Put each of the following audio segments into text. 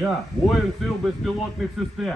Я воїн сил безпілотних систем.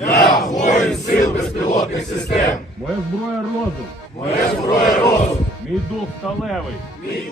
Я воїн сил безпілотних систем. Моя зброя розум. Моя зброя розум. Мій дух сталевий. Мій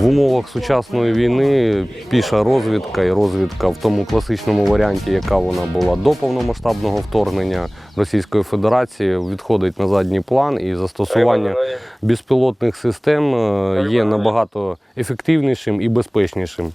В умовах сучасної війни піша розвідка і розвідка в тому класичному варіанті, яка вона була до повномасштабного вторгнення Російської Федерації, відходить на задній план і застосування безпілотних систем е, є набагато ефективнішим і безпечнішим.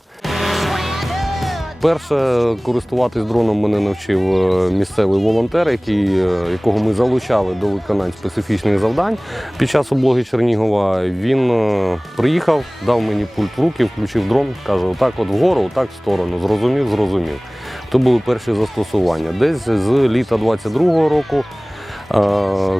Перше користуватись дроном мене навчив е, місцевий волонтер, який, е, якого ми залучали до виконань специфічних завдань під час облоги Чернігова. Він е, приїхав, дав мені пульт в руки, включив дрон, каже: отак от вгору, отак в сторону. Зрозумів, зрозумів. То були перші застосування. Десь з літа 22-го року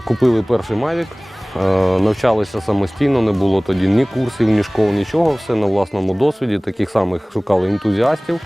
купили перший Mavic. Навчалися самостійно, не було тоді ні курсів, ні школ, нічого. Все на власному досвіді. Таких самих шукали ентузіастів.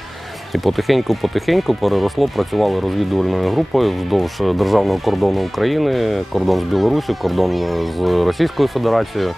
І потихеньку-потихеньку переросло, працювали розвідувальною групою вздовж державного кордону України, кордон з Білорусі, кордон з Російською Федерацією.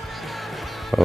Е,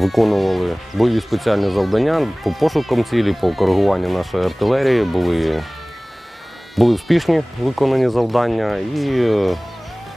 Виконували бойові спеціальні завдання по пошукам цілі, по коригуванню нашої артилерії. Були, були успішні виконані завдання і, е,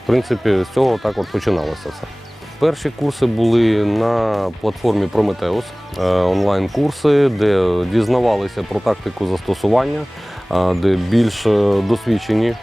в принципі, з цього так от починалося все. Перші курси були на платформі Prometheus, е, онлайн-курси, де дізнавалися про тактику застосування, е, де більш е, досвідчені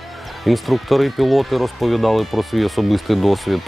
інструктори, пілоти розповідали про свій особистий досвід.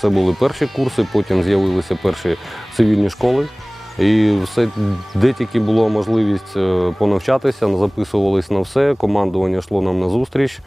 Це були перші курси, потім з'явилися перші цивільні школи. І все, де тільки була можливість е, понавчатися, записувались на все. Командування йшло нам на зустріч,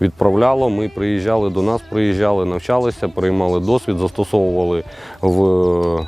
відправляло. Ми приїжджали до нас, приїжджали, навчалися, приймали досвід, застосовували в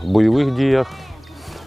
бойових діях.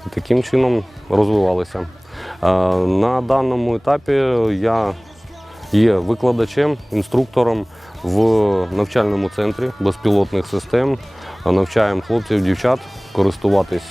Таким чином розвивалися. Е, На даному етапі я є викладачем, інструктором в навчальному центрі безпілотних систем. Навчаємо хлопців, дівчат користуватись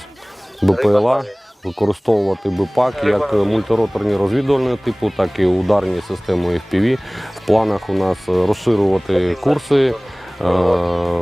БПЛА, використовувати БПАК як мультироторні розвідувального типу, так і ударні системи FPV. В планах у нас розширювати курси е,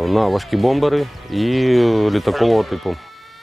на важкі бомбери і літакового типу.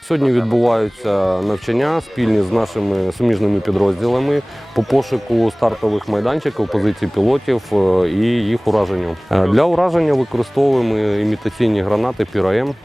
Сьогодні відбуваються навчання спільні з нашими суміжними підрозділами по пошуку стартових майданчиків, позицій пілотів е, і їх ураженню. Е, Для ураження використовуємо імітаційні гранати Піраєм,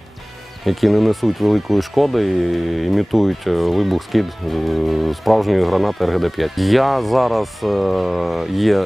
які не несуть великої шкоди і імітують е, вибух скид е, справжньої гранати РГД-5. Я зараз е, є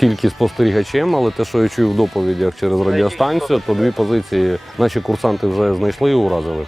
тільки спостерігачем, але те, що я чую в доповідях через радіостанцію, то дві позиції наші курсанти вже знайшли і уразили.